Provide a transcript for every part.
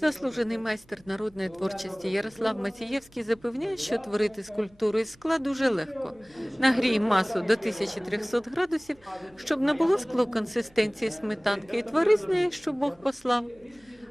Заслужений майстер народної творчості Ярослав Мацієвський запевняє, що творити скульптуру із скла дуже легко. Нагрій масу до 1300 градусів, щоб не було скло консистенції сметанки, і твори з неї, що Бог послав.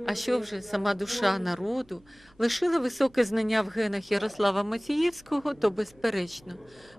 А що вже сама душа народу лишила високе знання в генах Ярослава Мацієвського, то безперечно.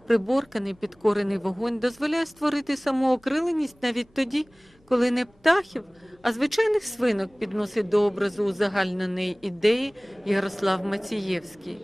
Приборканий підкорений вогонь дозволяє створити самоокриленість навіть тоді, коли не птахів, а звичайних свинок підносить до образу узагальненої ідеї Ярослав Мацієвський.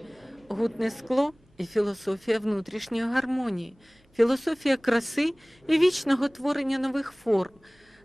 Гутне скло і філософія внутрішньої гармонії, філософія краси і вічного творення нових форм.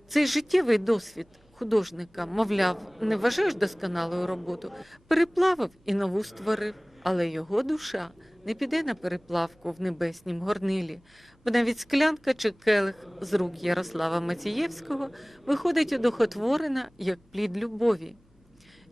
Цей життєвий досвід художника, мовляв, не вважаєш досконалою роботу, переплавив і нову створив, але його душа не піде на переплавку в небеснім горнилі, бо навіть склянка чи келих з рук Ярослава Мацієвського виходить одухотворена як плід любові.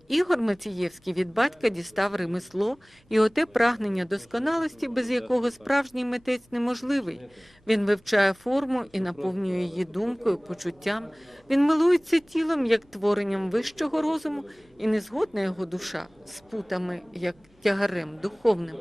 Ігор Мацієвський від батька дістав ремесло і оте прагнення досконалості, без якого справжній митець неможливий. Він вивчає форму і наповнює її думкою, почуттям. Він милується тілом як творенням вищого розуму, і не згодна його душа з путами, як тягарем духовним.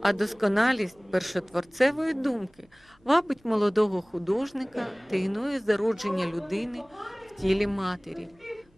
А досконалість першотворцевої думки вабить молодого художника та іноє зародження людини в тілі матері.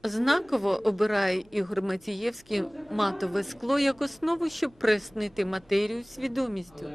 Знаково обирає Ігор Матієвський матове скло як основу, щоб преснити матерію свідомістю.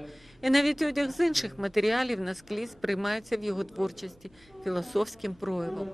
І навіть одяг з інших матеріалів на склі сприймається в його творчості філософським проявом.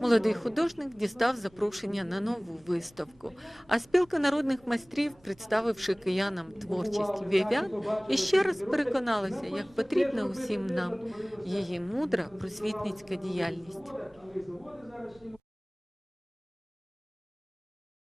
Молодий художник дістав запрошення на нову виставку, а спілка народних майстрів, представивши киянам творчість львів'ян, іще раз переконалася, як потрібна усім нам її мудра просвітницька діяльність.